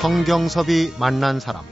성경섭이 만난 사람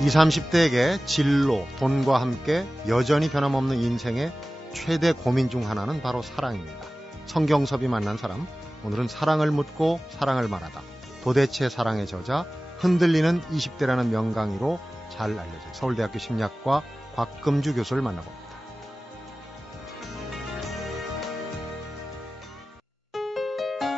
20, 30대에게 진로, 돈과 함께 여전히 변함없는 인생의 최대 고민 중 하나는 바로 사랑입니다. 성경섭이 만난 사람, 오늘은 사랑을 묻고 사랑을 말하다. 도대체 사랑의 저자, 흔들리는 20대라는 명강의로 잘 알려진 서울대학교 심리학과 곽금주 교수를 만나봅니다.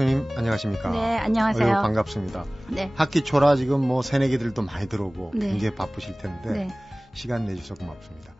교수님 안녕하십니까? 네, 안녕하세요. 어유 반갑습니다. 네. 학기 초라 지금 뭐 새내기들도 많이 들어오고 네. 굉장히 바쁘실 텐데 네. 시간 내주셔서 고맙습니다.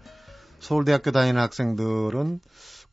서울대학교 다니는 학생들은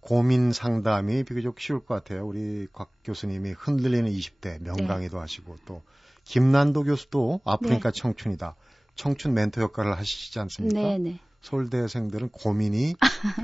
고민 상담이 비교적 쉬울 것 같아요. 우리 곽 교수님이 흔들리는 20대 명강의도 하시고 또 김난도 교수도 아프니까 청춘이다. 청춘 멘토 역할을 하시지 않습니까? 네, 네. 서울대생들은 고민이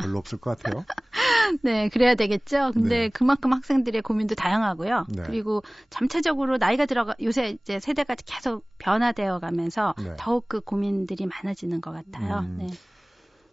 별로 없을 것 같아요. 네, 그래야 되겠죠. 근데 네. 그만큼 학생들의 고민도 다양하고요. 네. 그리고 점차적으로 나이가 들어가 요새 이제 세대가 계속 변화되어 가면서 네. 더욱 그 고민들이 많아지는 것 같아요. 음. 네.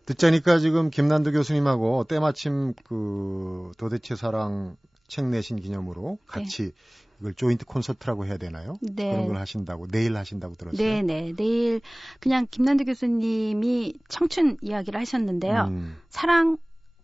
듣자니까 지금 김난도 교수님하고 때마침 그 도대체 사랑 책 내신 기념으로 같이 이걸 조인트 콘서트라고 해야 되나요? 네. 그런 걸 하신다고 내일 하신다고 들었어요. 네, 네. 내일 그냥 김난도 교수님이 청춘 이야기를 하셨는데요. 음, 사랑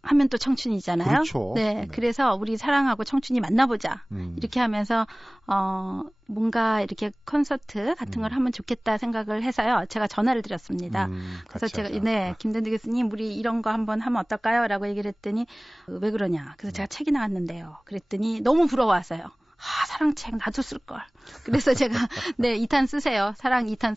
하면 또 청춘이잖아요. 그렇죠. 네, 네. 그래서 우리 사랑하고 청춘이 만나보자. 음. 이렇게 하면서 어 뭔가 이렇게 콘서트 같은 걸 음. 하면 좋겠다 생각을 해서요. 제가 전화를 드렸습니다. 음, 그래서 제가 하자. 네 아, 김단두 교수님 우리 이런 거 한번 하면 어떨까요?라고 얘기를 했더니 어, 왜 그러냐. 그래서 음. 제가 책이 나왔는데요. 그랬더니 너무 부러워하세요. 아 사랑책 나도 쓸 걸. 그래서 제가 네 2탄 쓰세요. 사랑 2탄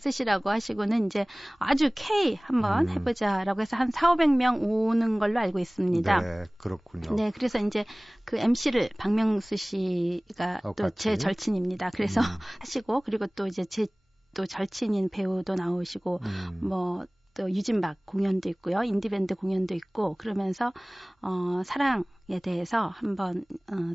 쓰시라고 하시고는 이제 아주 K 한번 음. 해보자라고 해서 한 4, 500명 오는 걸로 알고 있습니다. 네, 그렇군요. 네, 그래서 이제 그 MC를 박명수 씨가 어, 또 같이? 제 절친입니다. 그래서 음. 하시고 그리고 또 이제 제 또 절친인 배우도 나오시고 음, 뭐 또 유진박 공연도 있고요. 인디밴드 공연도 있고 그러면서 어 사랑에 대해서 한번 어,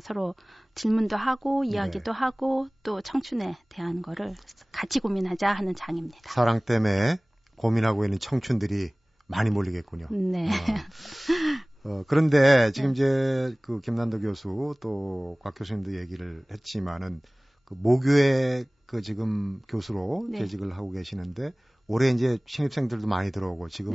서로 질문도 하고 네. 이야기도 하고 또 청춘에 대한 거를 같이 고민하자 하는 장입니다. 사랑 때문에 고민하고 있는 청춘들이 많이 몰리겠군요. 네. 어, 어, 그런데 지금 이제 그 김난도 교수 또 곽 교수님도 얘기를 했지만은 그 모교의 그 지금 교수로 네. 재직을 하고 계시는데 올해 이제 신입생들도 많이 들어오고 지금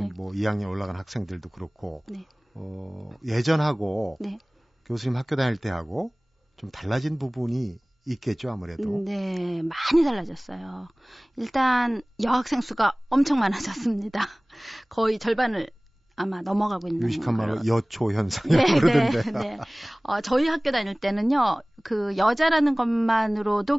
네. 뭐 2학년 올라간 학생들도 그렇고 네. 어, 예전하고 네. 교수님 학교 다닐 때하고 좀 달라진 부분이 있겠죠 아무래도. 네, 많이 달라졌어요. 일단 여학생 수가 엄청 많아졌습니다. 거의 절반을 아마 넘어가고 있는 유식한 말로. 여초 현상이라고 네, 그러던데. 네, 네. 어, 저희 학교 다닐 때는요, 그 여자라는 것만으로도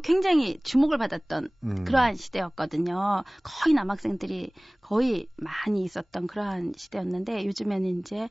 굉장히 주목을 받았던 음, 그러한 시대였거든요. 거의 남학생들이 거의 많이 있었던 그러한 시대였는데 요즘에는 이제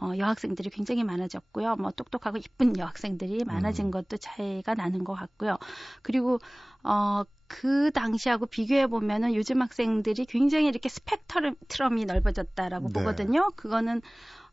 어, 여학생들이 굉장히 많아졌고요. 뭐 똑똑하고 이쁜 여학생들이 많아진 음. 것도 차이가 나는 것 같고요. 그리고 어, 그 당시하고 비교해 보면은 요즘 학생들이 굉장히 이렇게 스펙트럼이 넓어졌다라고 네. 보거든요. 그거는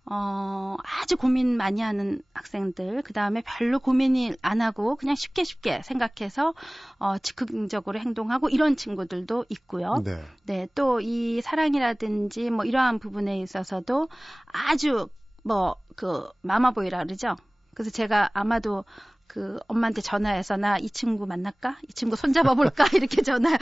어, 아주 고민 많이 하는 학생들, 그 다음에 별로 고민이 안 하고 그냥 쉽게 쉽게 생각해서 어, 즉흥적으로 행동하고 이런 친구들도 있고요. 네. 네, 또 이 사랑이라든지 뭐 이러한 부분에 있어서도 아주 뭐 그 마마보이라 그러죠. 그래서 제가 아마도 그 엄마한테 전화해서 나 이 친구 만날까? 이 친구 손잡아 볼까? 이렇게 전화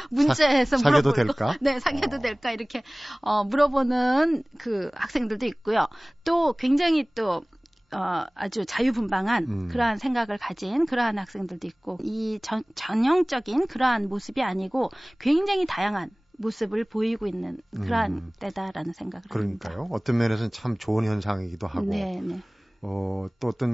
문자해서 물어보고 될까? 네, 사귀어도 어. 될까? 이렇게 어 물어보는 그 학생들도 있고요. 또 굉장히 또 어, 아주 자유분방한 음. 그러한 생각을 가진 그러한 학생들도 있고 이 전, 전형적인 그러한 모습이 아니고 굉장히 다양한 모습을 보이고 있는 그러한 음. 때다라는 생각을 그러니까요. 어떤 면에서는 참 좋은 현상이기도 하고, 합니다. 네, 네. 어, 또 어떤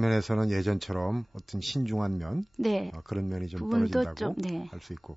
면에서는 예전처럼 어떤 신중한 면, 네. 어, 그런 면이 좀 떨어진다고 좀, 네. 할수 있고.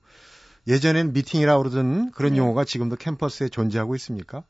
예전엔 미팅이라고 그러던 그런 네. 용어가 지금도 캠퍼스에 존재하고 있습니까?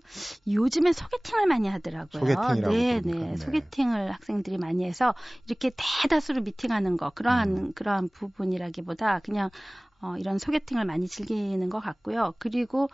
요즘엔 소개팅을 많이 하더라고요. 소개팅이라고 네, 그러니까, 네. 네. 소개팅을 학생들이 많이 해서 이렇게 대다수로 미팅하는 거 그러한 음. 그러한 부분이라기보다 그냥 어, 이런 소개팅을 많이 즐기는 것 같고요. 그리고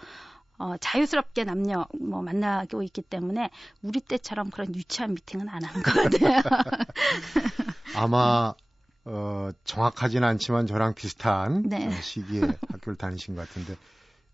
어, 자유스럽게 남녀 뭐 만나고 있기 때문에 우리 때처럼 그런 유치한 미팅은 안 하는 것 같아요. 아마 어, 정확하지는 않지만 저랑 비슷한 네. 어, 시기에 학교를 다니신 것 같은데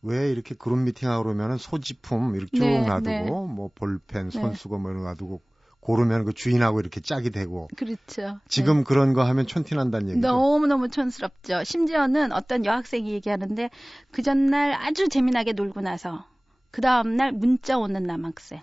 왜 이렇게 그룹 미팅하고 그러면은 소지품 이렇게 쭉 네, 놔두고 네. 뭐 볼펜, 네. 손수건 뭐 이런 거 놔두고 고르면 그 주인하고 이렇게 짝이 되고 그렇죠. 지금 그런 거 하면 촌티 난다는 네. 얘기죠. 너무너무 촌스럽죠. 심지어는 어떤 여학생이 얘기하는데 그 전날 아주 재미나게 놀고 나서 그 다음날 문자 오는 남학생.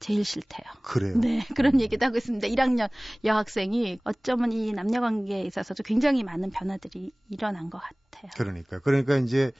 제일 싫대요. 그래요. 네, 그런 얘기도 하고 있습니다. 1학년 여학생이 어쩌면 이 남녀 관계에 있어서도 굉장히 많은 변화들이 일어난 것 같아요. 그러니까 그러니까 이제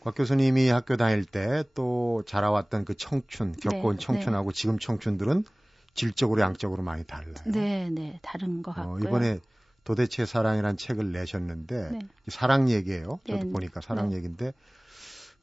곽 교수님이 학교 다닐 때 또 자라왔던 그 청춘, 겪어온 네, 청춘하고 지금 청춘들은 질적으로 양적으로 많이 달라요. 네, 네, 다른 것 어, 같고요. 이번에 도대체 사랑이란 책을 내셨는데 네. 이 사랑 얘기예요. 저도 네, 보니까 사랑 네. 얘기인데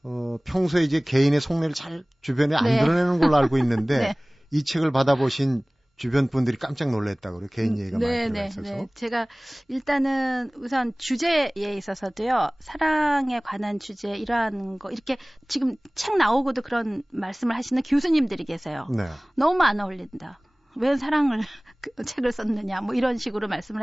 어, 평소에 이제 개인의 속내를 잘 주변에 안 네. 드러내는 걸로 알고 있는데 네. 이 책을 받아보신 주변 분들이 깜짝 놀랐다고 그래요. 개인 얘기가 많이 네, 들어가 네, 있어서. 네. 제가 일단은 우선 주제에 있어서도요, 사랑에 관한 주제 이러한 거 이렇게 지금 책 나오고도 그런 말씀을 하시는 교수님들이 계세요. 네. 너무 안 어울린다. 왜 사랑을 그 책을 썼느냐 뭐 이런 식으로 말씀을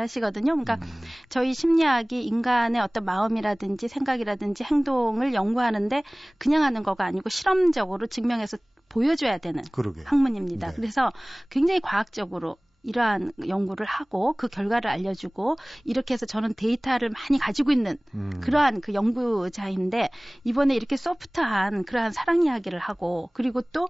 하시거든요. 그러니까 음, 저희 심리학이 인간의 어떤 마음이라든지 생각이라든지 행동을 연구하는데 그냥 하는 거가 아니고 실험적으로 증명해서 보여줘야 되는 그러게. 학문입니다. 네. 그래서 굉장히 과학적으로 이러한 연구를 하고 그 결과를 알려주고 이렇게 해서 저는 데이터를 많이 가지고 있는 음, 그러한 그 연구자인데 이번에 이렇게 소프트한 그러한 사랑 이야기를 하고 그리고 또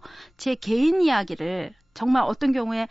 제 개인 이야기를 정말 어떤 경우에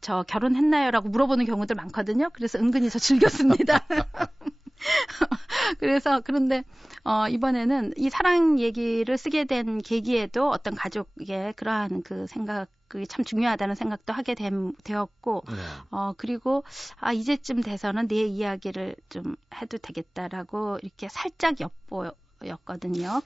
저 결혼했나요라고 물어보는 경우들 많거든요. 그래서 은근히 저 즐겼습니다. 그래서 그런데 어 이번에는 이 사랑 얘기를 쓰게 된 계기에도 어떤 가족의 그러한 그 생각이 참 중요하다는 생각도 하게 됨, 되었고 네. 어, 그리고, 아, 이제쯤 돼서는 내 이야기를 좀 해도 되겠다라고 이렇게 살짝 엿보였거든요.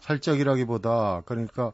살짝이라기보다 그러니까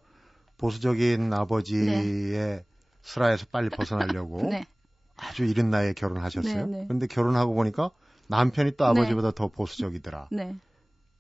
보수적인 아버지의 네. 슬하에서 빨리 벗어나려고 네. 아주 이른 나이에 결혼하셨어요. 네, 네. 그런데 결혼하고 보니까 남편이 또 아버지보다 더 보수적이더라. 네.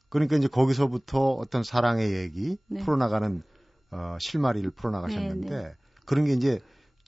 그러니까 이제 거기서부터 어떤 사랑의 얘기 네. 풀어나가는 어, 실마리를 풀어나가셨는데 네, 그런 게 이제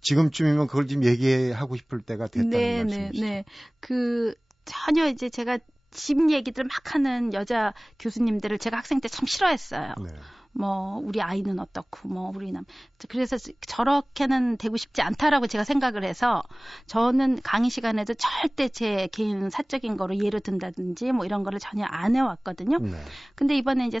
지금쯤이면 그걸 지금 얘기하고 싶을 때가 됐다는 네, 네, 말씀이시죠. 네. 그, 전혀 이제 제가 집 얘기들 막 하는 여자 교수님들을 제가 학생 때 참 싫어했어요. 네. 뭐 우리 아이는 어떻고 뭐 우리 남 그래서 저렇게는 되고 싶지 않다라고 제가 생각을 해서 저는 강의 시간에도 절대 제 개인 사적인 거로 예를 든다든지 뭐 이런 거를 전혀 안 해왔거든요. 네. 근데 이번에 이제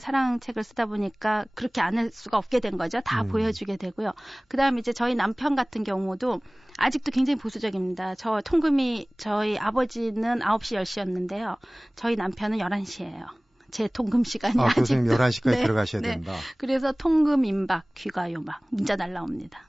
사랑 책을 쓰다 보니까 그렇게 안 할 수가 없게 된 거죠. 다 음. 보여주게 되고요. 그다음에 이제 저희 남편 같은 경우도 아직도 굉장히 보수적입니다. 저 통금이 저희 아버지는 9시 10시였는데요. 저희 남편은 11시예요. 제 통금 시간이 아, 아직 교수님 11시까지 네, 들어가셔야 네. 된다. 그래서 통금 임박 귀가 요막 문자 날라옵니다.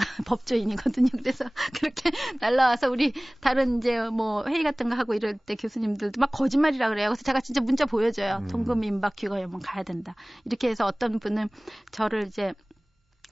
법조인이거든요. 그래서 그렇게 날라와서 우리 다른 이제 뭐 회의 같은 거 하고 이럴 때 교수님들도 막 거짓말이라 그래요. 그래서 제가 진짜 문자 보여줘요. 음. 통금 임박 귀가 요막 가야 된다. 이렇게 해서 어떤 분은 저를 이제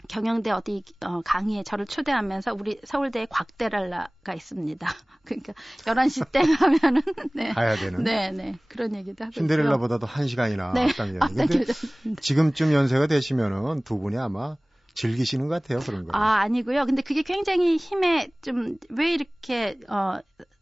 경영대 어디 어, 강의에 저를 초대하면서 우리 서울대에 곽대랄라가 있습니다. 그러니까 11시 땡 하면은 네. 가야 되는. 네, 네. 그런 얘기도 하고. 신데렐라보다도 한 시간이나 네. 앞당겨요. 근데 앞당겨졌습니다. 지금쯤 연세가 되시면은 두 분이 아마 즐기시는 것 같아요 그런 거. 아, 아니고요. 근데 그게 굉장히 힘에 좀 왜 이렇게 어,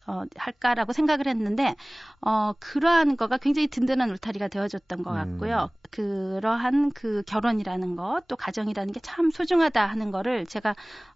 어, 할까라고 생각을 했는데 어, 그러한 거가 굉장히 든든한 울타리가 되어줬던 것 음. 같고요. 그러한 그 결혼이라는 것, 또 가정이라는 게 참 소중하다 하는 거를 제가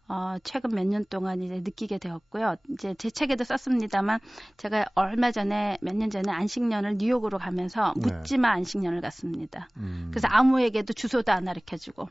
어, 최근 몇 년 동안 이제 느끼게 되었고요. 이제 제 책에도 썼습니다만 제가 얼마 전에 몇 년 전에 안식년을 뉴욕으로 가면서 네. 묻지마 안식년을 갔습니다. 음. 그래서 아무에게도 주소도 안 가르쳐주고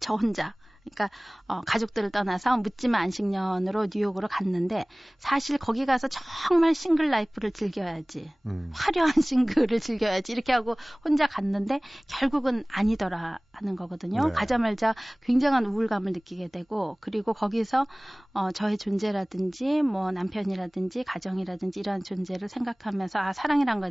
저 혼자 그러니까 어, 가족들을 떠나서 묻지마 안식년으로 뉴욕으로 갔는데 사실 거기 가서 정말 single life를 즐겨야지 음. 화려한 싱글을 즐겨야지 이렇게 하고 혼자 갔는데 결국은 아니더라 하는 거거든요. 네. 가자마자 굉장한 우울감을 느끼게 되고 그리고 거기서 어, 저의 존재라든지 뭐 남편이라든지 가정이라든지 이러한 존재를 생각하면서 아 사랑이란 거에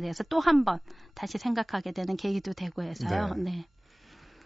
대해서 또 한 번 다시 생각하게 되는 계기도 되고 해서요. 네. 네.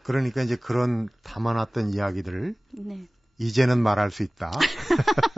그러니까 이제 그런 담아놨던 이야기들을 네. 이제는 말할 수 있다.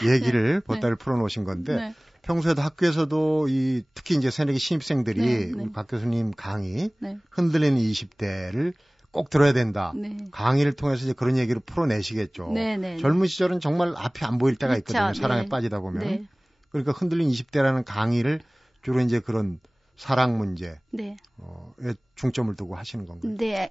얘기를 보따리를 풀어놓으신 건데 네. 평소에도 학교에서도 이 특히 이제 새내기 신입생들이 네, 네. 우리 박 교수님 강의 네. 흔들리는 20대를 꼭 들어야 된다. 네. 강의를 통해서 이제 그런 얘기를 풀어내시겠죠. 네, 네. 젊은 시절은 정말 앞이 안 보일 때가. 있거든요. 사랑에 네. 빠지다 보면. 네. 그러니까 흔들린 20대라는 강의를 주로 이제 그런 사랑 문제에 네. 어, 중점을 두고 하시는 건가요? 네,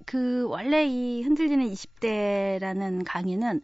그 원래 이 흔들리는 20대라는 강의는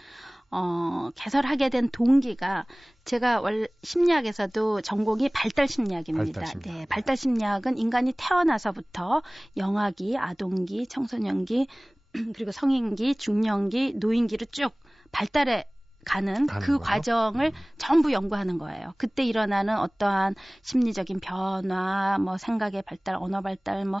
어, 개설하게 된 동기가 제가 원래 심리학에서도 전공이 발달 심리학입니다. 발달 심리학. 네, 발달 심리학은 인간이 태어나서부터 영아기, 아동기, 청소년기, 그리고 성인기, 중년기, 노인기로 쭉 발달해 가는, 그 거요? 과정을 음. 전부 연구하는 거예요. 그때 일어나는 어떠한 심리적인 변화, 뭐 생각의 발달, 언어 발달, 뭐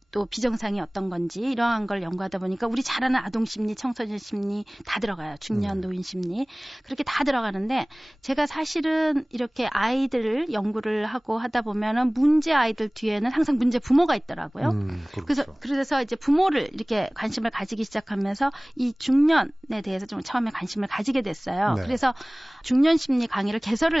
또 비정상이 어떤 건지 이러한 걸 연구하다 보니까 우리 잘 아는 아동 심리, 청소년 심리 다 들어가요. 중년 네. 노인 심리. 그렇게 다 들어가는데 제가 사실은 이렇게 아이들을 연구를 하고 하다 보면은 문제 아이들 뒤에는 항상 문제 부모가 있더라고요. 음, 그렇죠. 그래서 그래서 이제 부모를 이렇게 관심을 가지기 시작하면서 이 중년에 대해서 좀 처음에 관심을 가지게 됐어요. 네. 그래서 중년 심리 강의를 개설을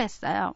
했어요.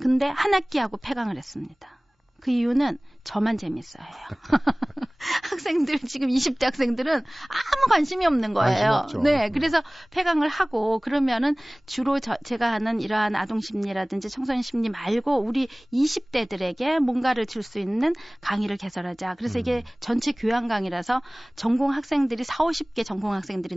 근데 한 학기하고 폐강을 했습니다. 그 이유는 저만 재밌어요. 학생들 지금 20대 학생들은 아무 관심이 없는 거예요. 관심. 네, 음. 그래서 폐강을 하고 그러면은 주로 저, 제가 하는 이러한 아동 심리라든지 청소년 심리 말고 우리 20대들에게 뭔가를 줄 수 있는 강의를 개설하자. 그래서 음. 이게 전체 교양 강의라서 전공 학생들이 4, 50개 전공 학생들이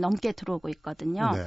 넘게 들어오고 있거든요. 네.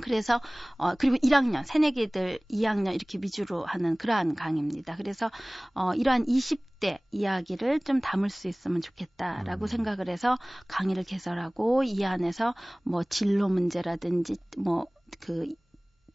그래서 어 그리고 1학년 새내기들 2학년 이렇게 위주로 하는 그러한 강의입니다. 그래서 어 이러한 20대 이야기를 좀 담을 수 있으면 좋겠다라고 음. 생각을 해서 강의를 개설하고 이 안에서 뭐 진로 문제라든지 뭐그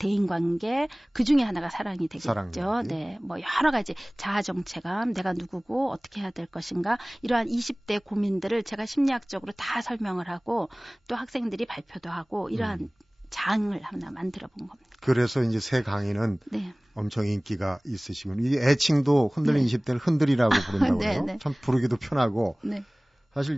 대인 관계 그 중에 하나가 사랑이 되겠죠. 사랑. 네. 뭐 여러 가지 자아 정체감, 내가 누구고 어떻게 해야 될 것인가 이러한 20대 고민들을 제가 심리학적으로 다 설명을 하고 또 학생들이 발표도 하고 이러한 음. 장을 하나 만들어 본 겁니다. 그래서 이제 새 강의는 네. 엄청 인기가 있으시군. 이 애칭도 흔들린 네. 20대를 흔들이라고 부른다고 네, 해요. 네. 참 부르기도 편하고 네. 사실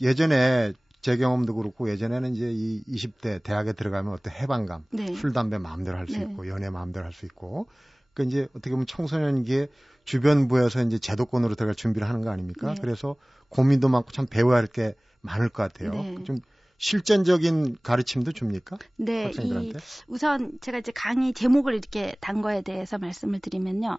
예전에 제 경험도 그렇고 예전에는 이제 이 20대 대학에 들어가면 어떤 해방감, 네. 술 담배 마음대로 할수 네. 있고 연애 마음대로 할 수 있고 그 이제 어떻게 보면 청소년기에 주변부에서 이제 제도권으로 들어갈 준비를 하는 거 아닙니까? 네. 그래서 고민도 많고 참 배워야 할 게 많을 것 같아요. 네. 좀 실전적인 가르침도 줍니까? 네, 이 학생들한테? 우선 제가 이제 강의 제목을 이렇게 단 거에 대해서 말씀을 드리면요.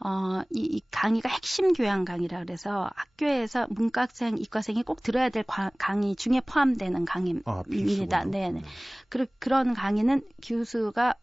어, 이, 이 강의가 핵심 교양 강의라 그래서 학교에서 문과생, 이과생이 꼭 들어야 될 과- 강의 중에 포함되는 아, 강의입니다. 필수군요. 네, 네. 그, 그런 강의는 교수가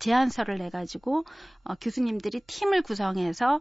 제안서를 내 가지고 어, 교수님들이 팀을 구성해서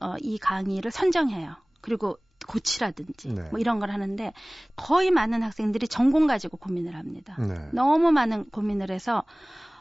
어, 이 강의를 선정해요. 그리고 고치라든지 네. 뭐 이런 걸 하는데 거의 많은 학생들이 전공 가지고 고민을 합니다. 네. 너무 많은 고민을 해서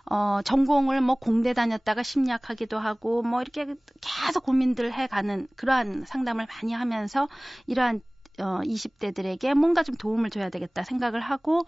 어 전공을 뭐 공대 다녔다가 심리학하기도 하고 뭐 이렇게 계속 고민들을 해가는 그러한 상담을 많이 하면서 이러한 어 20대들에게 뭔가 좀 도움을 줘야 되겠다 생각을 하고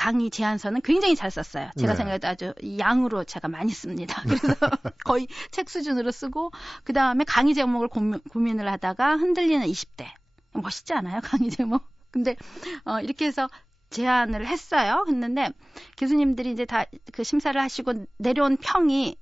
강의 제안서는 굉장히 잘 썼어요. 제가 네. 생각해도 아주 양으로 제가 많이 씁니다. 그래서 거의 책 수준으로 쓰고 그 다음에 강의 제목을 고민, 고민을 하다가 흔들리는 20대 멋있지 않아요? 강의 제목. 근데 어 이렇게 해서 제안을 했어요. 했는데 교수님들이 이제 다 그 심사를 하시고 내려온 평이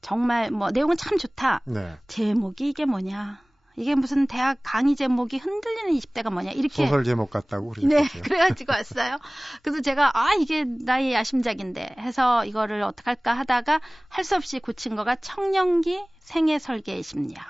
정말 뭐 내용은 참 좋다. 네. 제목이 이게 뭐냐? 이게 무슨 대학 강의 제목이 흔들리는 20대가 뭐냐? 이렇게 소설 제목 같다고 네, 그러셨어요. 그래가지고 왔어요. 그래서 제가 아 이게 나의 야심작인데 해서 이거를 어떡할까 하다가 할 수 없이 고친 거가 청년기 생애 설계의 심리학.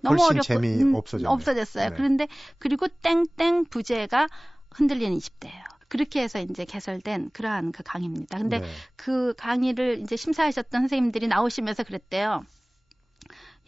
너무 훨씬 어렵고 재미 음, 없어졌네요. 없어졌어요. 네. 그런데 그리고 땡땡 부제가 흔들리는 20대예요. 그렇게 해서 이제 개설된 그러한 그 강의입니다. 근데 네. 그 강의를 이제 심사하셨던 선생님들이 나오시면서 그랬대요.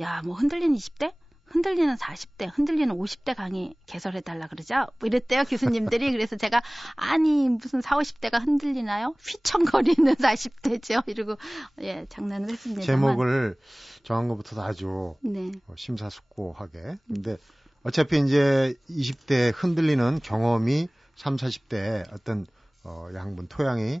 야, 뭐 흔들리는 20대? 흔들리는 40대, 흔들리는 50대 강의 개설해달라 그러죠? 뭐 이랬대요, 교수님들이. 그래서 제가, 아니, 무슨 40, 50대가 흔들리나요? 휘청거리는 40대죠. 이러고, 예, 장난을 했습니다. 제목을 정한 것부터도 아주 네. 어, 심사숙고하게. 근데 어차피 이제 20대 흔들리는 경험이 3, 40대에 어떤 어, 양분 토양이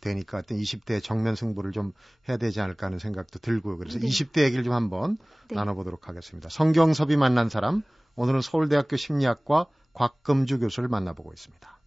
되니까 어떤 20대 정면 승부를 좀 해야 되지 않을까 하는 생각도 들고요. 그래서 네. 20대 얘기를 좀 한번 네. 나눠보도록 하겠습니다. 성경섭이 만난 사람, 오늘은 서울대학교 심리학과 곽금주 교수를 만나보고 있습니다.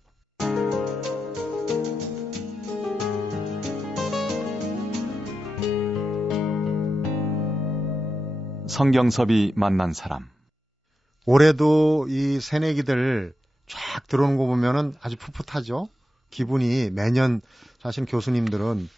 성경섭이 만난 사람. 올해도 이 새내기들 쫙 들어오는 거 보면은 아주 풋풋하죠. 기분이 매년 사실 교수님들은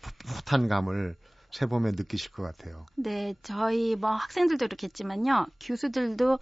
풋풋한 감을 새봄에 느끼실 것 같아요. 네, 저희 뭐 학생들도 그렇겠지만요. 교수들도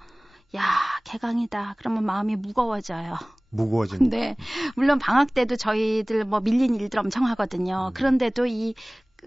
야, 개강이다. 그러면 마음이 무거워져요. 무거워지는. 네. 물론 방학 때도 저희들 뭐 밀린 일들 엄청 하거든요. 음. 그런데도 이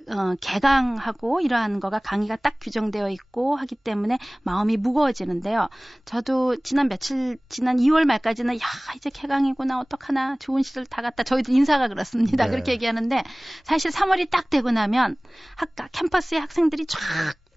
어, 개강하고 이러한 거가 강의가 딱 규정되어 있고 하기 때문에 마음이 무거워지는데요. 저도 지난 며칠 지난 2월 말까지는 야 이제 개강이구나 어떡하나 좋은 시절 다 갔다 저희들 인사가 그렇습니다. 네. 그렇게 얘기하는데 사실 3월이 딱 되고 나면 학과 캠퍼스의 학생들이 쫙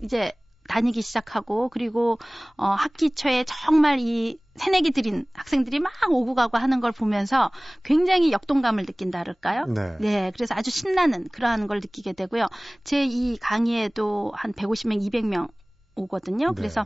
이제 다니기 시작하고 그리고 어 학기 초에 정말 이 새내기 들인 학생들이 막 오고 가고 하는 걸 보면서 굉장히 역동감을 느낀다 그럴까요? 네. 네, 그래서 아주 신나는 그러한 걸 느끼게 되고요. 제 이 강의에도 한 150명, 200명 오거든요. 네. 그래서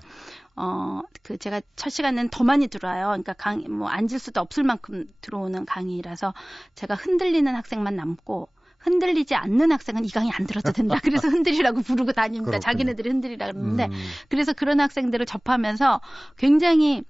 어그 제가 첫 시간은 더 많이 들어와요. 그러니까 강의 뭐 앉을 수도 없을 만큼 들어오는 강의라서 제가 흔들리는 학생만 남고 흔들리지 않는 학생은 이 강의 안 들어도 된다. 그래서 흔들리라고 부르고 다닙니다. 그렇군요. 자기네들이 흔들리라 그러는데 음, 그래서 그런 학생들을 접하면서 굉장히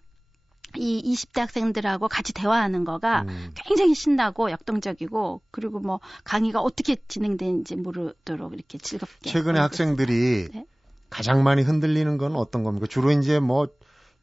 이 20대 학생들하고 같이 대화하는 거가 음. 굉장히 신나고 역동적이고 그리고 뭐 강의가 어떻게 진행되는지 모르도록 이렇게 즐겁게 최근에 학생들이 네. 가장 많이 흔들리는 건 어떤 겁니까? 주로 이제 뭐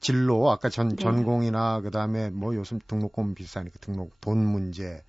진로 아까 전 네. 전공이나 그다음에 뭐 요즘 등록금 비싸니까 등록 돈 문제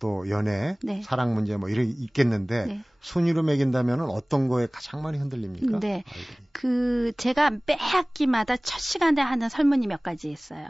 또 연애 네. 사랑 문제 뭐 이런 있겠는데 네. 순위로 매긴다면은 어떤 거에 가장 많이 흔들립니까? 네. 아이들이. 그 제가 매 학기마다 첫 시간에 하는 설문이 몇 가지 있어요.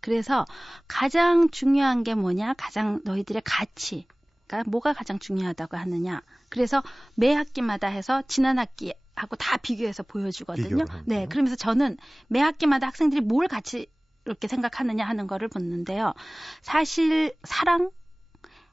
그래서 가장 중요한 게 뭐냐? 가장 너희들의 가치. 그러니까 뭐가 가장 중요하다고 하느냐. 그래서 매 학기마다 해서 지난 학기 하고 다 비교해서 보여주거든요. 네. 그러면서 저는 매 학기마다 학생들이 뭘 같이 이렇게 생각하느냐 하는 거를 보는데요. 사실 사랑,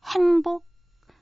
행복,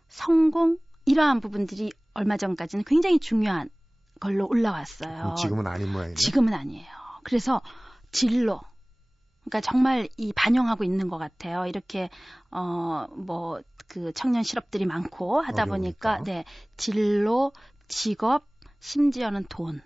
성공 이러한 부분들이 얼마 전까지는 굉장히 중요한 걸로 올라왔어요. 지금은 아닌 모양이네. 지금은 아니에요. 그래서 진로. 그러니까 정말 이 반영하고 있는 것 같아요. 이렇게 어 뭐 그 청년 실업들이 많고 하다 어려우니까. 보니까 네 진로, 직업, 심지어는 돈.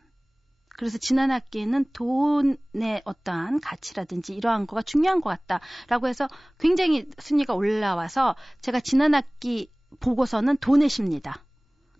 그래서 지난 학기에는 돈의 어떠한 가치라든지 이러한 거가 중요한 것 같다라고 해서 굉장히 순위가 올라와서 제가 지난 학기 보고서는 돈의 심리다.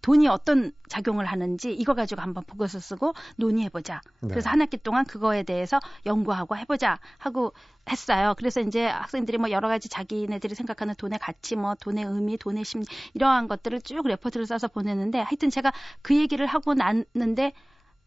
돈이 어떤 작용을 하는지 이거 가지고 한번 보고서 쓰고 논의해보자. 네. 그래서 한 학기 동안 그거에 대해서 연구하고 해보자 하고 했어요. 그래서 이제 학생들이 뭐 여러 가지 자기네들이 생각하는 돈의 가치, 뭐 돈의 의미, 돈의 심리 이러한 것들을 쭉 레포트를 써서 보내는데 하여튼 제가 그 얘기를 하고 났는데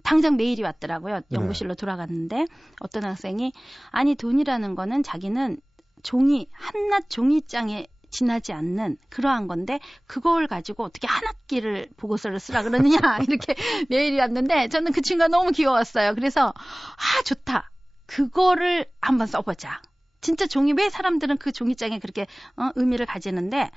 당장 메일이 왔더라고요. 연구실로 돌아갔는데 어떤 학생이 아니 돈이라는 거는 자기는 종이 한낱 종이장에 지나지 않는 그러한 건데 그걸 가지고 어떻게 한 학기를 보고서를 쓰라 그러느냐 이렇게 메일이 왔는데 저는 그 친구가 너무 귀여웠어요. 그래서 아 좋다. 그거를 한번 써보자. 진짜 종이 왜 사람들은 그 종이장에 그렇게 어, 의미를 가지는데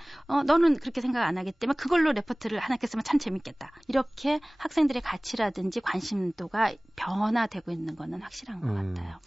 어, 너는 그렇게 생각 안 하기 때문에 그걸로 레포트를 한 학기 쓰면 참 재밌겠다. 이렇게 학생들의 가치라든지 관심도가 변화되고 있는 거는 확실한 것 음. 같아요.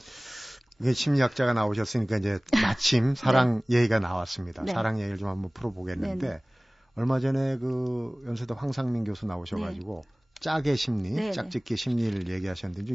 이게 심리학자가 나오셨으니까 이제 마침 사랑 얘기가 나왔습니다. 네. 사랑 얘기를 좀 한번 풀어보겠는데 네, 네. 얼마 전에 그 연세대 황상민 교수 나오셔가지고 짝의 심리, 네, 네. 짝짓기 심리를 얘기하셨는데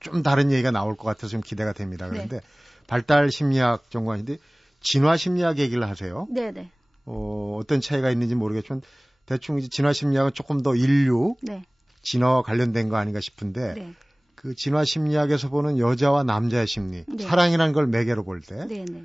좀 다른 얘기가 나올 것 같아서 좀 기대가 됩니다. 네. 그런데 발달 심리학 전공하신데 진화 심리학 얘기를 하세요. 네네. 어, 어떤 차이가 있는지 모르겠지만 대충 이제 진화 심리학은 조금 더 인류 네. 진화와 관련된 거 아닌가 싶은데 네. 그 진화 심리학에서 보는 여자와 남자의 심리, 네. 사랑이라는 걸 매개로 볼때 네. 네.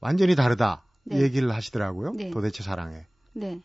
완전히 다르다 네. 얘기를 하시더라고요. 네. 도대체 사랑에. 네.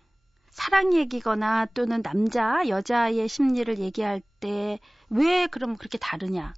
사랑 얘기거나 또는 남자, 여자의 심리를 얘기할 때 왜 그럼 그렇게 다르냐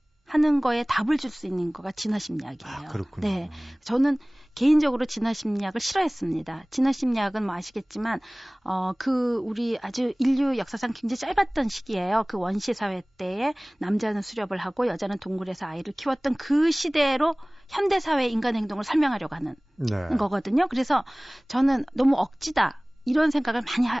하는 거에 답을 줄 수 있는 거가 진화 심리학이에요. 아, 그렇군요. 네. 저는 개인적으로 진화 심리학을 싫어했습니다. 진화 심리학은 뭐 아시겠지만 어 그 우리 아주 인류 역사상 굉장히 짧았던 시기예요. 그 원시 사회 때에 남자는 수렵을 하고 여자는 동굴에서 아이를 키웠던 그 시대로 현대 사회 인간 행동을 설명하려고 하는 네. 거거든요. 그래서 저는 너무 억지다 이런 생각을 많이 하-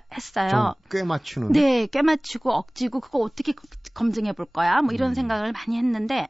했어요. 좀꽤 맞추는. 네, 꽤 맞추고 억지고 그거 어떻게 그- 검증해 볼 거야? 뭐 이런 음. 생각을 많이 했는데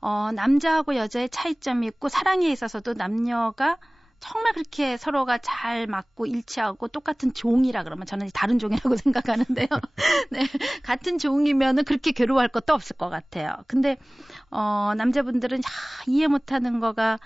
어 남자하고 여자의 차이점이 있고 사랑에 있어서도 남녀가 정말 그렇게 서로가 잘 맞고 일치하고 똑같은 종이라 그러면 저는 다른 종이라고 생각하는데요. 네. 같은 종이면은 그렇게 괴로워할 것도 없을 것 같아요. 근데 어 남자분들은 야, 이해 못 하는 거가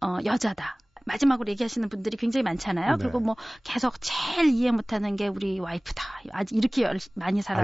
어 여자다. 마지막으로 얘기하시는 분들이 굉장히 많잖아요. 네. 그리고 뭐 계속 제일 이해 못하는 게 우리 와이프다. 아직 이렇게 열- 많이 살아도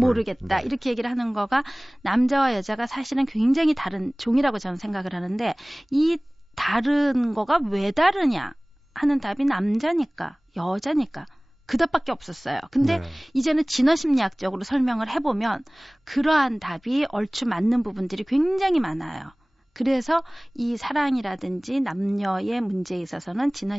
모르겠다. 네. 이렇게 얘기를 하는 거가 남자와 여자가 사실은 굉장히 다른 종이라고 저는 생각을 하는데 이 다른 거가 왜 다르냐 하는 답이 남자니까 여자니까 그 답밖에 없었어요. 근데 네. 이제는 진화 심리학적으로 설명을 해보면 그러한 답이 얼추 맞는 부분들이 굉장히 많아요. 그래서 이 사랑이라든지 남녀의 문제에 있어서는 진화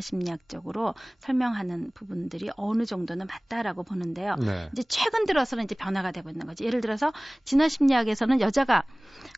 심리학적으로 설명하는 부분들이 어느 정도는 맞다라고 보는데요. 네. 이제 최근 들어서는 이제 변화가 되고 있는 거죠. 예를 들어서 진화 심리학에서는 여자가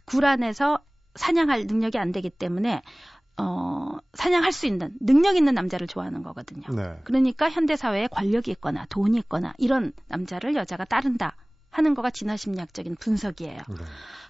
굴 안에서 사냥할 능력이 안 되기 때문에 어, 사냥할 수 있는 능력 있는 남자를 좋아하는 거거든요. 네. 그러니까 현대 사회에 권력이 있거나 돈이 있거나 이런 남자를 여자가 따른다 하는 거가 진화 심리학적인 분석이에요. 네.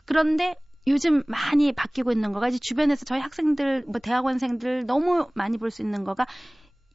그런데 요즘 많이 바뀌고 있는 거가 이제 주변에서 저희 학생들, 뭐 대학원생들 너무 많이 볼 수 있는 거가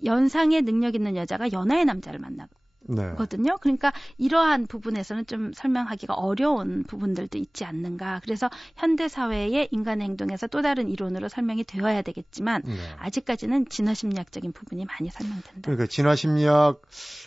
연상의 능력 있는 여자가 연하의 남자를 만나 네. 거든요. 그러니까 이러한 부분에서는 좀 설명하기가 어려운 부분들도 있지 않는가. 그래서 현대 사회의 인간의 행동에서 또 다른 이론으로 설명이 되어야 되겠지만 네. 아직까지는 진화 심리학적인 부분이 많이 설명된다. 그러니까 진화 심리학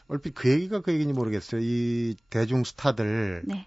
얼핏 그 얘기가 그 얘기인지 모르겠어요. 이 대중 스타들 네.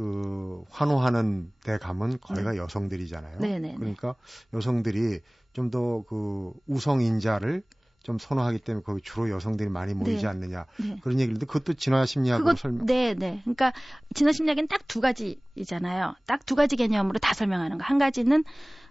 그 환호하는 데 가면 거기가 여성들이잖아요. 네, 네, 네. 그러니까 여성들이 좀 더 그 우성 인자를 좀 선호하기 때문에 거기 주로 여성들이 많이 모이지 네. 않느냐 네. 그런 얘기인데 그것도 진화 심리학으로 그것 설명. 네, 네. 그러니까 진화 심리학은 딱두 가지이잖아요. 딱 두 가지 개념으로 다 설명하는 거. 한 가지는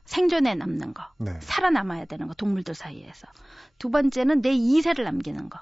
생존에 남는 거. 네. 살아남아야 되는 거. 동물들 사이에서. 두 번째는 내 이세를 남기는 거.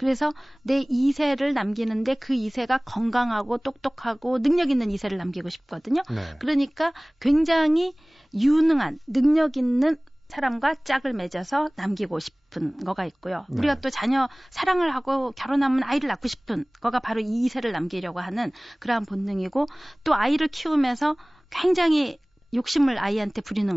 그래서 내 이세를 남기는데 그 이세가 건강하고 똑똑하고 능력 있는 이세를 남기고 싶거든요. 네. 그러니까 굉장히 유능한 능력 있는 사람과 짝을 맺어서 남기고 싶은 거가 있고요. 네. 우리가 또 자녀 사랑을 하고 결혼하면 아이를 낳고 싶은 거가 바로 이 이세를 남기려고 하는 그러한 본능이고 또 아이를 키우면서 굉장히 욕심을 아이한테 부리는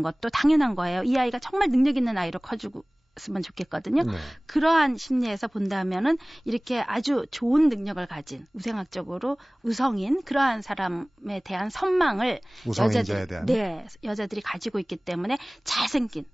것도 당연한 거예요. 이 아이가 정말 능력 있는 아이로 커주고 으면 좋겠거든요. 네. 그러한 심리에서 본다면은 이렇게 아주 좋은 능력을 가진 우생학적으로 우성인 그러한 사람에 대한 선망을 여자들이, 대한. 네, 여자들이 가지고 있기 때문에 잘생긴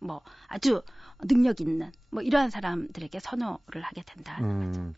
뭐 아주 능력 있는 뭐 이러한 사람들에게 선호를 하게 된다. 음,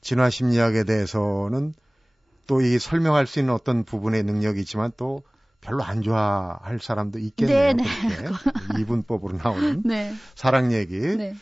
진화 심리학에 대해서는 또 이 설명할 수 있는 어떤 부분의 능력이 있지만 또 별로 안 좋아할 사람도 있겠네요. 네, 네. 이분법으로 나오는 네, 사랑 얘기. 네,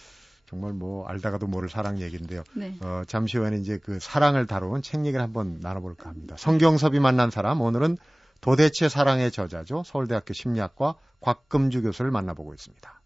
정말 뭐 알다가도 모를 사랑 얘기인데요. 네. 어, 잠시 후에는 이제 그 사랑을 다룬 책 얘기를 한번 나눠볼까 합니다. 성경섭이 만난 사람 오늘은 도대체 사랑의 저자죠. 서울대학교 심리학과 곽금주 교수를 만나보고 있습니다.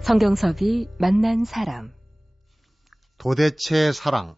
성경섭이 만난 사람. 도대체 사랑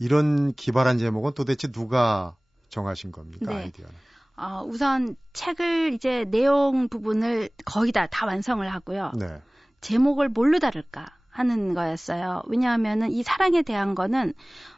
이런 기발한 제목은 도대체 누가 정하신 겁니까 네. 아이디어는? 어, 우선 책을 이제 내용 부분을 거의 다, 다 완성을 하고요. 네. 제목을 뭘로 다룰까 하는 거였어요. 왜냐하면은 이 사랑에 대한 거는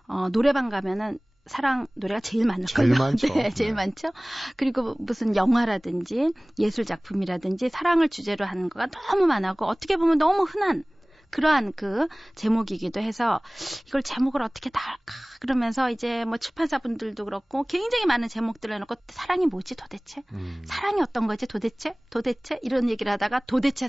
어, 노래방 가면은 사랑 노래가 제일 많을 제일 거예요. 많죠. 네, 제일 네. 많죠. 그리고 무슨 영화라든지 예술 작품이라든지 사랑을 주제로 하는 거가 너무 많았고 어떻게 보면 너무 흔한 그러한 그 제목이기도 해서 이걸 제목을 어떻게 달까 그러면서 이제 뭐 출판사분들도 그렇고 굉장히 많은 제목들을 해놓고 사랑이 뭐지 도대체 음. 사랑이 어떤 거지 도대체 도대체 이런 얘기를 하다가 도대체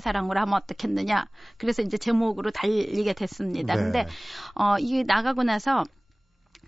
사랑으로 하면 어떻겠느냐 그래서 이제 제목으로 달리게 됐습니다. 네. 근데 어 이게 나가고 나서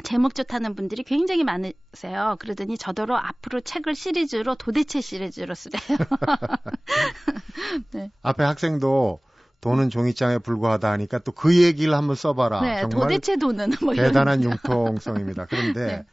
제목 좋다는 분들이 굉장히 많으세요. 그러더니 저더러 앞으로 책을 시리즈로 도대체 시리즈로 쓰래요. 앞에 학생도 돈은 종이장에 불과하다 하니까 또 그 얘기를 한번 써봐라. 네, 정말 도대체 돈은 뭐 대단한 융통성입니다. 그런데 네.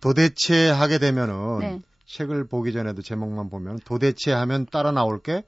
도대체 하게 되면은 네. 책을 보기 전에도 제목만 보면 도대체 하면 따라 나올 게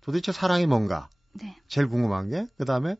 도대체 사랑이 뭔가 네, 제일 궁금한 게 그다음에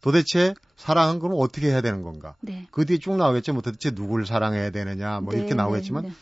도대체 사랑은 그럼 어떻게 해야 되는 건가 네. 그 뒤에 쭉 나오겠죠 뭐 도대체 누굴 사랑해야 되느냐 뭐 네, 이렇게 나오겠지만 네,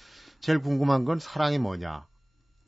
제일 궁금한 건 사랑이 뭐냐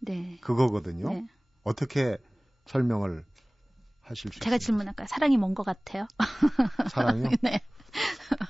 네. 그거거든요 네. 어떻게 설명을 하실 수 제가? 질문할까요? 사랑이 뭔 것 같아요? 사랑이요 네.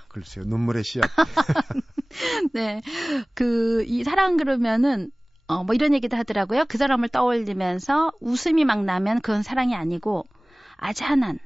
글쎄요 눈물의 씨앗 네. 그, 이 사랑 그러면은, 어, 뭐 이런 얘기도 하더라고요. 그 사람을 떠올리면서 웃음이 막 나면 그건 사랑이 아니고, 아잔한,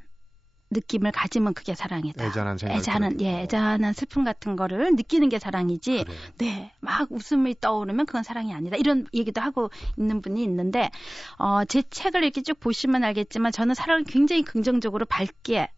느낌을 가지면 그게 사랑이다. 애잔한 생각. 애잔한 예, 애잔한 슬픔 같은 거를 느끼는 게 사랑이지. 그래. 네, 막 웃음이 떠오르면 그건 사랑이 아니다. 이런 얘기도 하고 있는 분이 있는데, 어, 제 책을 이렇게 쭉 보시면 알겠지만 저는 사랑을 굉장히 긍정적으로 밝게,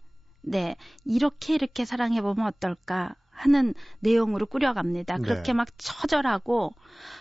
네, 이렇게 이렇게 사랑해 보면 어떨까 하는 내용으로 꾸려갑니다. 네. 그렇게 막 처절하고,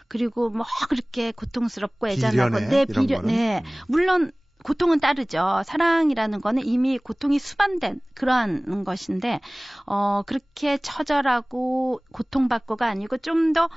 그리고 뭐 그렇게 고통스럽고 애잔하고, 비련해, 네, 비련? 네. 음. 물론 고통은 따르죠. 사랑이라는 거는 이미 고통이 수반된 그러한 것인데, 어, 그렇게 처절하고 고통받고가 아니고 좀 더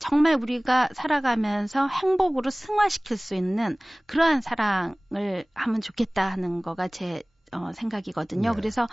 정말 우리가 살아가면서 행복으로 승화시킬 수 있는 그러한 사랑을 하면 좋겠다 하는 거가 제 어, 생각이거든요. 네. 그래서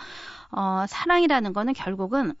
어, 사랑이라는 거는 결국은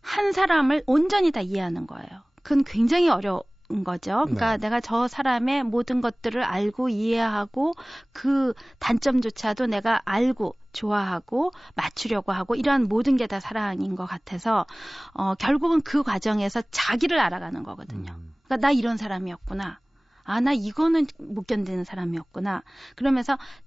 한 사람을 온전히 다 이해하는 거예요. 그건 굉장히 어려운 거죠. 그러니까 네. 내가 저 사람의 모든 것들을 알고 이해하고 그 단점조차도 내가 알고 좋아하고 맞추려고 하고 이러한 모든 게 다 사랑인 것 같아서 어, 결국은 그 과정에서 자기를 알아가는 거거든요. 음. 그러니까 나 이런 사람이었구나. 아, 나 이거는 못 견디는 사람이었구나. 그러면서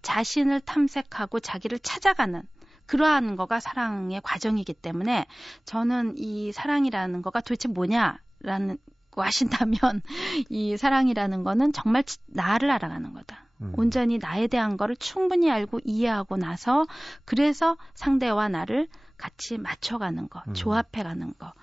자신을 탐색하고 자기를 찾아가는 그러한 거가 사랑의 과정이기 때문에 저는 이 사랑이라는 거가 도대체 뭐냐라는 거 하신다면 이 사랑이라는 거는 정말 지- 나를 알아가는 거다. 음. 온전히 나에 대한 거를 충분히 알고 이해하고 나서 그래서 상대와 나를 같이 맞춰가는 거, 음. 조합해가는 거.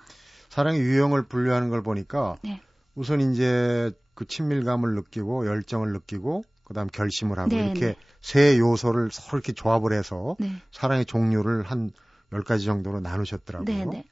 사랑의 유형을 분류하는 걸 보니까 네. 우선 이제 그 친밀감을 느끼고 열정을 느끼고 그다음 결심을 하고 네, 이렇게 네. 세 요소를 서로 이렇게 조합을 해서 네. 사랑의 종류를 한 10가지 정도로 나누셨더라고요. 네네.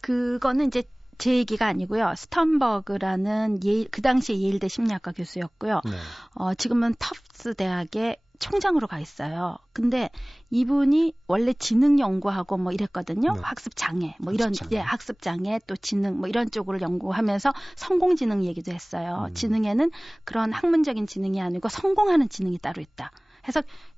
그거는 이제 제 얘기가 아니고요. 스턴버그라는 예일, 그 당시에 예일대 심리학과 교수였고요. 네. 어, 지금은 터프스 대학의 총장으로 가 있어요. 근데 이분이 원래 지능 연구하고 뭐 이랬거든요. 네. 학습 장애, 뭐 이런 학습 장애. 예, 학습 장애 또 지능 뭐 이런 쪽으로 연구하면서 성공 지능 얘기도 했어요. 음. 지능에는 그런 학문적인 지능이 아니고 성공하는 지능이 따로 있다. 해서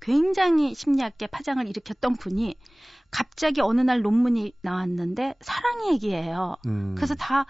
굉장히 심리학계 파장을 일으켰던 분이 갑자기 어느 날 논문이 나왔는데 사랑 얘기예요. 음. 그래서 다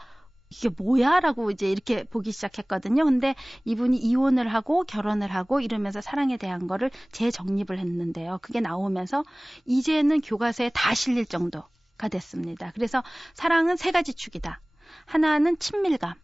이게 뭐야라고 이제 이렇게 보기 시작했거든요. 근데 이분이 이혼을 하고 결혼을 하고 이러면서 사랑에 대한 거를 재정립을 했는데요. 그게 나오면서 이제는 교과서에 다 실릴 정도가 됐습니다. 그래서 사랑은 세 가지 축이다. 하나는 친밀감.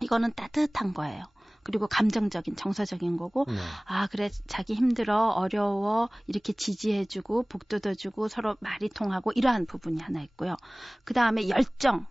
이거는 따뜻한 거예요. 그리고 감정적인 정서적인 거고 네. 아, 그래, 자기 힘들어, 어려워, 이렇게 지지해주고, 북돋아주고, 서로 말이 통하고, 이러한 부분이 하나 있고요. 그 다음에 열정,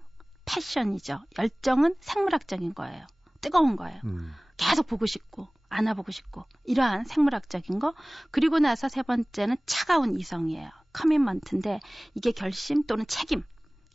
패션이죠. 열정은 생물학적인 거예요. 뜨거운 거예요. 음. 계속 보고 싶고, 안아보고 싶고, 이러한 생물학적인 거. 그리고 나서 세 번째는 차가운 이성이에요. 커밋먼트인데, 이게 결심 또는 책임.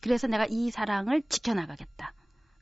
그래서 내가 이 사랑을 지켜나가겠다.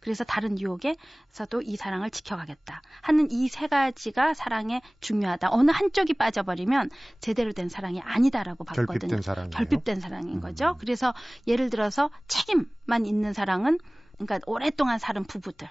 그래서 다른 유혹에서도 이 사랑을 지켜가겠다 하는 이 세 가지가 사랑에 중요하다. 어느 한쪽이 빠져버리면 제대로 된 사랑이 아니다라고 봤거든요. 결핍된 사랑이에요. 결핍된 사랑인 음. 거죠. 그래서 예를 들어서 책임만 있는 사랑은 그러니까 오랫동안 살은 부부들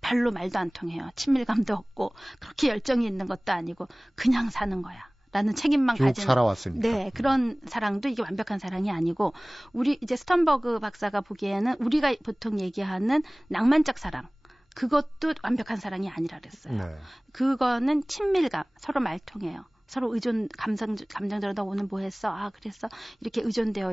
별로 말도 안 통해요. 친밀감도 없고 그렇게 열정이 있는 것도 아니고 그냥 사는 거야. 라는 책임만 쭉 가지는 살아왔으니까. 네, 그런 사랑도 이게 완벽한 사랑이 아니고 우리 이제 스턴버그 박사가 보기에는 우리가 보통 얘기하는 낭만적 사랑 그것도 완벽한 사랑이 아니라 그랬어요. 네. 그거는 친밀감, 서로 말통해요. 서로 의존 감정 감정대로 너 오늘 뭐 했어? 아, 그랬어. 이렇게 의존되어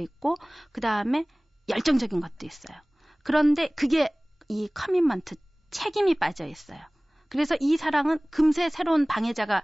있고 그 다음에 열정적인 것도 있어요. 그런데 그게 이 commitment 책임이 빠져 있어요. 그래서 이 사랑은 금세 새로운 방해자가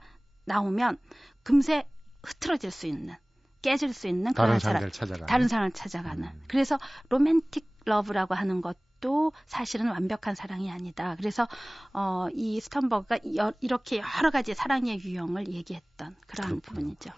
나오면 금세 흐트러질 수 있는 깨질 수 있는 다른 그런 상대를 찾아가는. 다른 사람을 찾아가는. 음. 그래서 romantic love라고 하는 것도 사실은 완벽한 사랑이 아니다. 그래서 어, 이 스턴버그가 여- 이렇게 여러 가지 사랑의 유형을 얘기했던 그러한 그렇군요. 부분이죠.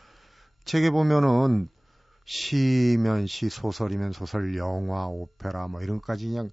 책에 보면은 시면 시, 소설이면 소설, 영화, 오페라 뭐 이런 것까지 그냥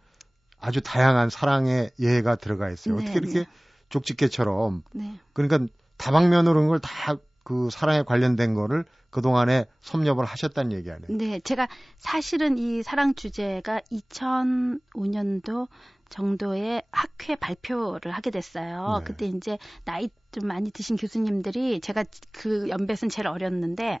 아주 다양한 사랑의 예가 들어가 있어요. 네, 어떻게 이렇게 네. 족집게처럼 네. 그러니까 다방면으로 그런 걸 다 그 사랑에 관련된 거를 그동안에 섭렵을 하셨다는 얘기 아니에요. 네, 제가 사실은 이 사랑 주제가 2005년도 정도에 학회 발표를 하게 됐어요. 네. 그때 이제 나이 좀 많이 드신 교수님들이 제가 그 연배는 제일 어렸는데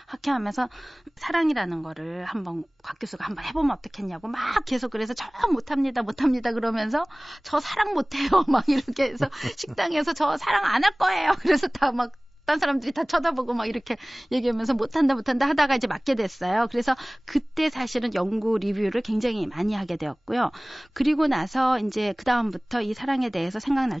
학회하면서 사랑이라는 거를 한번 곽 교수가 한번 해보면 어떻겠냐고 막 계속 그래서 저 못합니다, 못합니다 그러면서 저 사랑 못해요 막 이렇게 해서 식당에서 저 사랑 안 할 거예요. 그래서 다 막 딴 사람들이 다 쳐다보고 막 이렇게 얘기하면서 못한다 못한다 하다가 이제 맡게 됐어요. 그래서 그때 사실은 연구 리뷰를 굉장히 많이 하게 되었고요. 그리고 나서 이제 그 다음부터 이 사랑에 대해서 생각날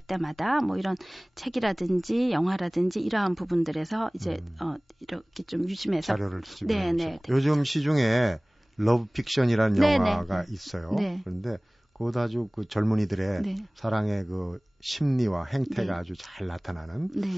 때마다 뭐 이런 책이라든지 영화라든지 이러한 부분들에서 이제 음. 어 이렇게 좀 유심해서 자료를 주시고 네, 네. 요즘 시중에 러브 픽션이라는 네, 영화가 네. 있어요. 네. 그런데 그것 아주 그 젊은이들의 네. 사랑의 그 심리와 행태가 네. 아주 잘 나타나는 네.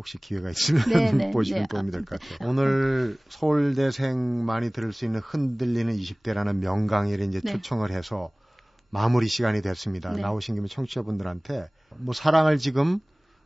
혹시 기회가 있으면 네, 네, 보시면 네. 도움이 될 것 같아요. 오늘 서울대생 많이 들을 수 있는 흔들리는 20대라는 명강의를 이제 네. 초청을 해서 마무리 시간이 됐습니다. 네. 나오신 김에 청취자분들한테 뭐 사랑을 지금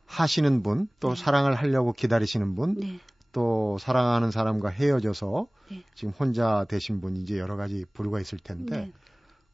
하시는 분, 또 네. 사랑을 하려고 기다리시는 분, 네. 또 사랑하는 사람과 헤어져서 네. 지금 혼자 되신 분 이제 여러 가지 부류가 있을 텐데 네.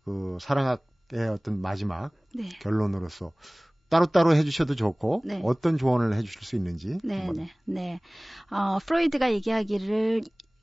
그 사랑의 어떤 마지막 네. 결론으로서 따로따로 해주셔도 좋고 네. 어떤 조언을 해주실 수 있는지 네, 한번. 네, 네. 어, 프로이드가 얘기하기를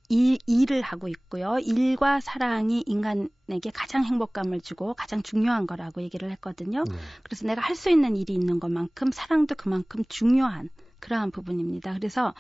이, 일을 하고 있고요. 일과 사랑이 인간에게 가장 행복감을 주고 가장 중요한 거라고 얘기를 했거든요. 네. 그래서 내가 할 수 있는 일이 있는 것만큼 사랑도 그만큼 중요한 그러한 부분입니다. 그래서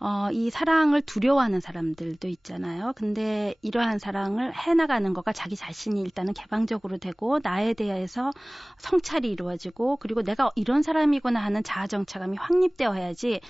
어, 이 사랑을 두려워하는 사람들도 있잖아요. 근데 이러한 사랑을 해나가는 거가 자기 자신이 일단은 개방적으로 되고 나에 대해서 성찰이 이루어지고 그리고 내가 이런 사람이구나 하는 자아 정체감이 확립되어야지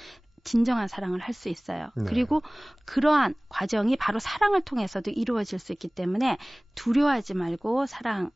진정한 사랑을 할 수 있어요. 네. 그리고 그러한 과정이 바로 사랑을 통해서도 이루어질 수 있기 때문에 두려워하지 말고 사랑에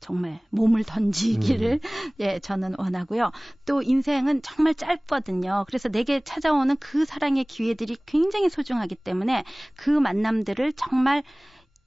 정말 몸을 던지기를 예 저는 원하고요. 또 인생은 정말 짧거든요. 그래서 내게 찾아오는 그 사랑의 기회들이 굉장히 소중하기 때문에 그 만남들을 정말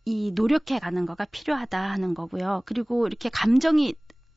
이 노력해 가는 거가 필요하다 하는 거고요. 그리고 이렇게 감정이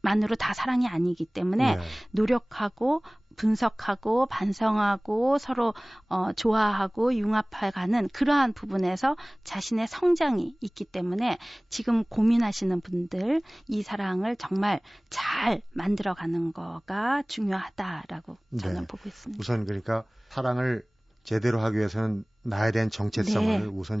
만으로 다 사랑이 아니기 때문에 네. 노력하고 분석하고 반성하고 서로 어, 좋아하고 융합해가는 그러한 부분에서 자신의 성장이 있기 때문에 지금 고민하시는 분들 이 사랑을 정말 잘 만들어가는 거가 중요하다라고 저는 네. 보고 있습니다. 우선 그러니까 사랑을 제대로 하기 위해서는 나에 대한 정체성을 네. 우선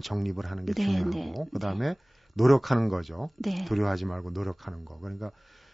정립을 하는 게 네, 중요하고 네, 그다음에 노력하는 거죠. 네, 두려워하지 말고 노력하는 거. 그러니까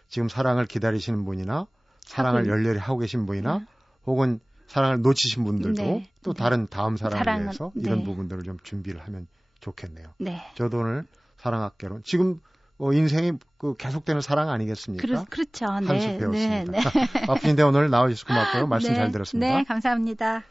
지금 사랑을 기다리시는 분이나 사랑을 있- 열렬히 하고 계신 분이나 네. 혹은 사랑을 놓치신 분들도 네, 또 네. 다른 다음 사랑을 사랑은- 위해서 이런 네. 부분들을 좀 준비를 하면 좋겠네요. 네. 저도 오늘 사랑학개론 지금 어, 인생이 그 계속되는 사랑 아니겠습니까? 그렇, 그렇죠. 한 네, 수 네, 배웠습니다. 네. 바쁜데 오늘 나와주셔서 고맙고요. 말씀 네, 잘 들었습니다. 네, 감사합니다.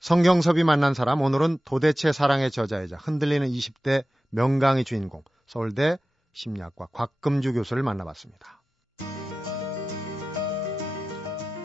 성경섭이 만난 사람 오늘은 도대체 사랑의 저자이자 흔들리는 20대 명강의 주인공 서울대 심리학과 곽금주 교수를 만나봤습니다.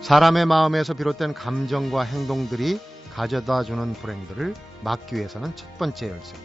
사람의 마음에서 비롯된 감정과 행동들이 가져다 주는 불행들을 막기 위해서는 첫 번째 열쇠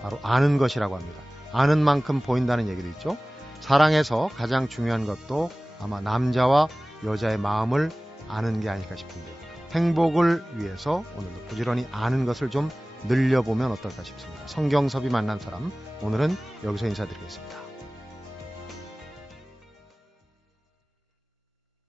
바로 아는 것이라고 합니다. 아는 만큼 보인다는 얘기도 있죠. 사랑에서 가장 중요한 것도 아마 남자와 여자의 마음을 아는 게 아닐까 싶은데요. 행복을 위해서 오늘도 부지런히 아는 것을 좀 늘려보면 어떨까 싶습니다. 성경섭이 만난 사람, 오늘은 여기서 인사드리겠습니다.